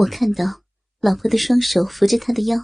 我看到老婆的双手扶着他的腰，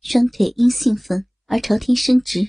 双腿因兴奋而朝天伸直，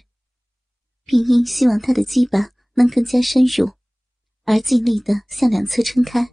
并因希望他的鸡巴能更加深入，而尽力的向两侧撑开。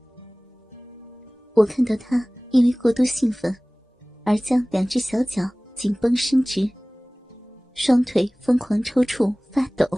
我看到他因为过度兴奋，而将两只小脚紧绷伸直，双腿疯狂抽搐发抖。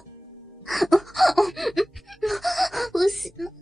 不行了！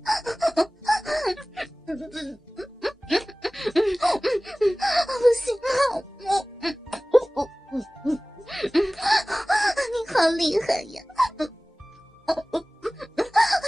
不行了！我，你好厉害呀！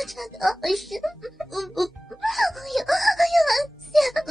真的好深，哎呀哎呀，谢了！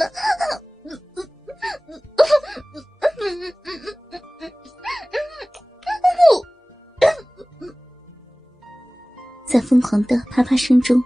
在疯狂的啪啪声中，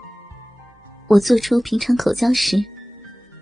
我做出平常口交时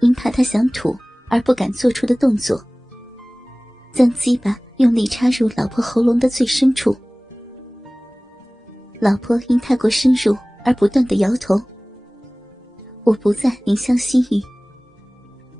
因怕他想吐而不敢做出的动作，将鸡巴用力插入老婆喉咙的最深处。老婆因太过深入而不断的摇头。我不再怜香惜玉，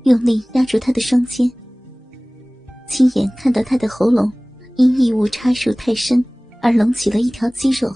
用力压住她的双肩，亲眼看到她的喉咙因异物插入太深而隆起了一条肌肉。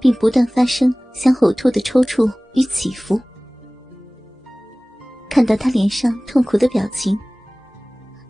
并不断发生想呕吐的抽搐与起伏。看到他脸上痛苦的表情，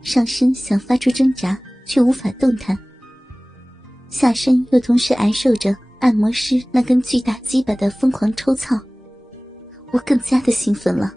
上身想发出挣扎却无法动弹，下身又同时挨受着按摩师那根巨大鸡巴的疯狂抽操，我更加的兴奋了。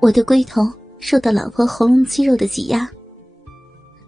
我的龟头受到老婆喉咙肌肉的挤压，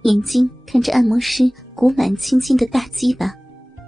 眼睛看着按摩师鼓满青筋的大鸡巴。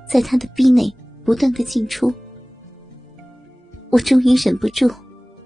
在他的逼内不断的进出，我终于忍不住，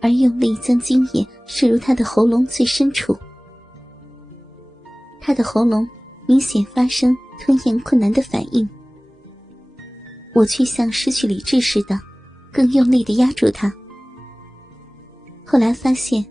而用力将精液射入他的喉咙最深处。他的喉咙明显发生吞咽困难的反应，我却像失去理智似的，更用力的压住他。后来发现，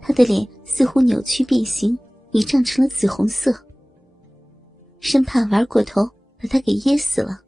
他的脸似乎扭曲变形，已涨成了紫红色，生怕玩过头把他给噎死了。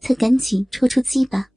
才赶紧抽出鸡巴。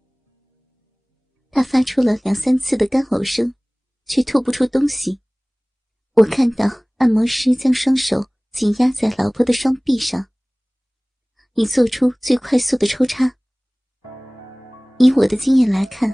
他发出了两三次的干呕声，却吐不出东西。我看到按摩师将双手紧压在老婆的双臂上，以做出最快速的抽插。以我的经验来看，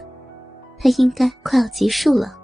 他应该快要结束了。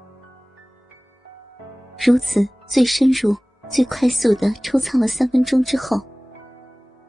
如此最深入、最快速的抽操了三分钟之后，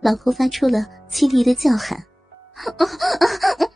老婆发出了凄厉的叫喊。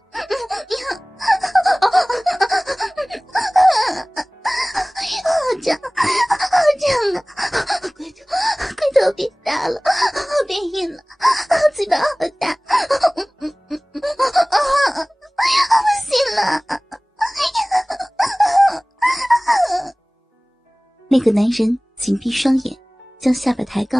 那个男人紧闭双眼，将下巴抬高，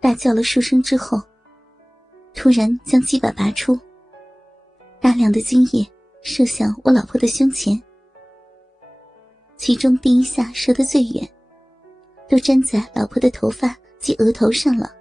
大叫了数声之后。突然将鸡巴拔出，大量的精液射向我老婆的胸前，其中第一下射得最远，都粘在老婆的头发及额头上了。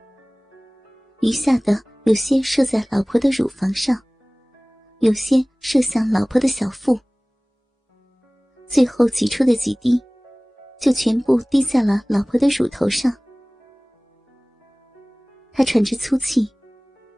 余下的有些射在老婆的乳房上，有些射向老婆的小腹，最后挤出的几滴，就全部滴在了老婆的乳头上。他喘着粗气。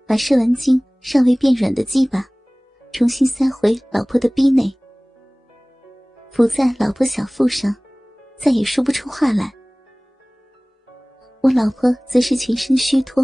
把射完精尚未变软的鸡巴，重新塞回老婆的逼内，伏在老婆小腹上，再也说不出话来。我老婆则是全身虚脱，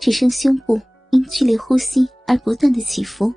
只剩胸部因剧烈呼吸而不断的起伏，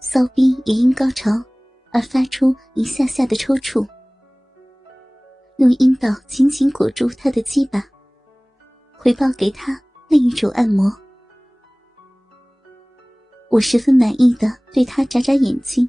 骚逼也因高潮而发出一下下的抽搐，用阴道紧紧裹住他的鸡巴，回报给他。另一种按摩，我十分满意的对他眨眨眼睛。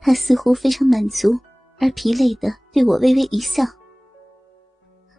他似乎非常满足而疲累的对我微微一笑，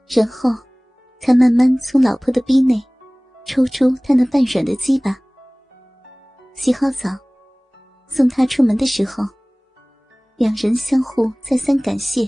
然后才慢慢从老婆的逼内抽出他那半软的鸡巴。洗好澡，送他出门的时候，两人相互再三感谢，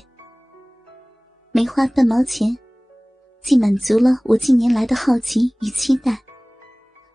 没花半毛钱。既满足了我近年来的好奇与期待，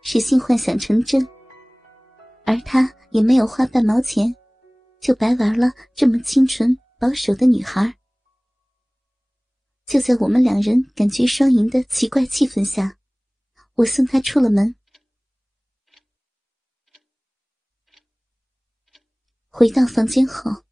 使性幻想成真，而他也没有花半毛钱，就白玩了这么清纯保守的女孩。就在我们两人感觉双赢的奇怪气氛下，我送他出了门。回到房间后，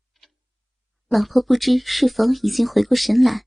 老婆不知是否已经回过神来，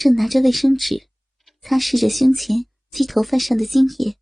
正拿着卫生纸擦拭着胸前及头发上的精液，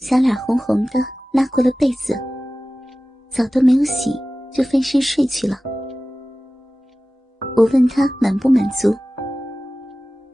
小脸红红的，拉过了被子，澡都没有洗就翻身睡去了。我问他满不满足，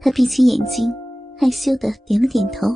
他闭起眼睛，害羞的点了点头。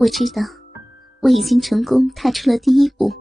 我知道，我已经成功踏出了第一步。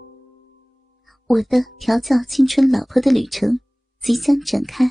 我的调教青春老婆的旅程即将展开。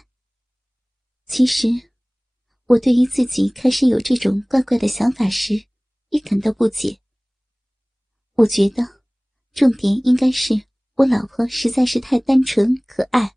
其实，我对于自己开始有这种怪怪的想法时，也感到不解。我觉得，重点应该是我老婆实在是太单纯可爱。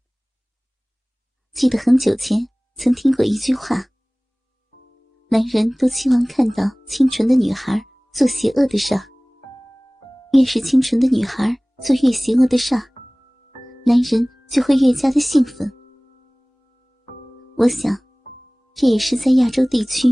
记得很久前曾听过一句话：男人都期望看到清纯的女孩做邪恶的事，越是清纯的女孩做越邪恶的事。男人就会越加的兴奋。我想，这也是在亚洲地区，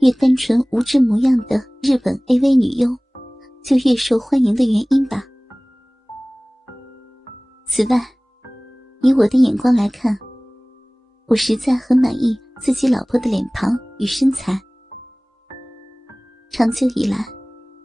越单纯无知模样的日本 AV 女优，就越受欢迎的原因吧。此外，以我的眼光来看，我实在很满意自己老婆的脸庞与身材。长久以来，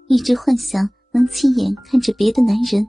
一直幻想能亲眼看着别的男人。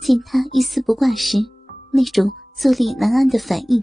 见他一丝不挂时，那种坐立难安的反应，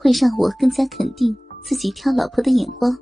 会让我更加肯定自己挑老婆的眼光，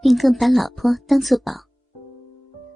并更把老婆当作宝，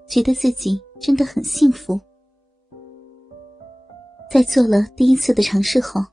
觉得自己真的很幸福。在做了第一次的尝试后，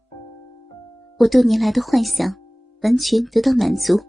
我多年来的幻想完全得到满足。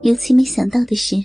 尤其没想到的是，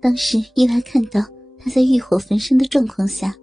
当时一来看到他在欲火焚身的状况下。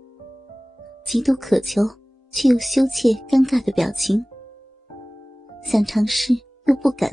极度渴求却又羞怯、尴尬的表情，想尝试又不敢。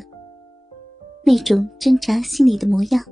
那种挣扎心里的模样，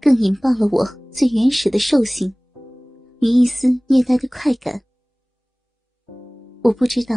更引爆了我最原始的兽性与一丝虐待的快感。我不知道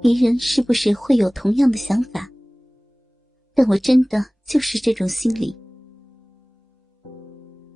别人是不是会有同样的想法，但我真的就是这种心理。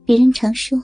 别人常说，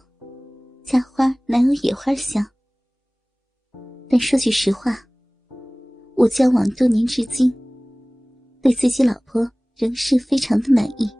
家花哪有野花香？但说句实话，我交往多年至今，对自己老婆仍是非常的满意。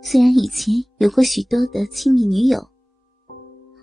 虽然以前有过许多的亲密女友，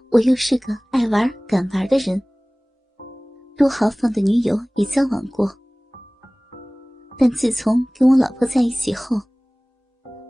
我又是个爱玩敢玩的人，多豪放的女友也交往过。但自从跟我老婆在一起后，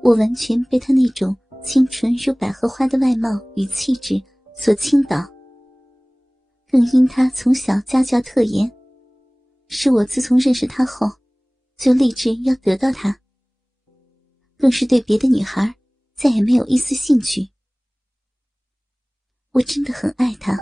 我完全被她那种清纯如百合花的外貌与气质所倾倒。更因他从小家教特严，是我自从认识他后，就立志要得到他。更是对别的女孩再也没有一丝兴趣。我真的很爱他，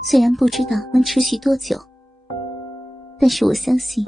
虽然不知道能持续多久，但是我相信，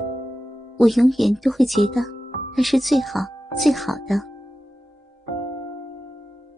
我永远都会觉得他是最好最好的。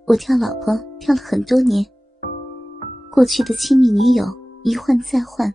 我挑老婆挑了很多年。过去的亲密女友一换再换，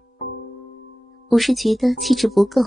我是觉得气质不够，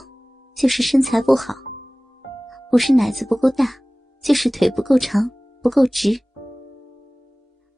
就是身材不好；不是奶子不够大，就是腿不够长、不够直。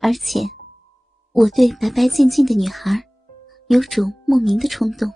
而且，我对白白净净的女孩，有种莫名的冲动。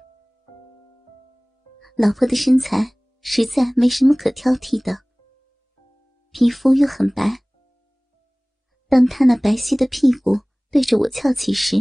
老婆的身材实在没什么可挑剔的，皮肤又很白。当她那白皙的屁股。对着我翘起时，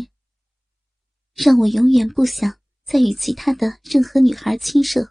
让我永远不想再与其他的任何女孩亲热。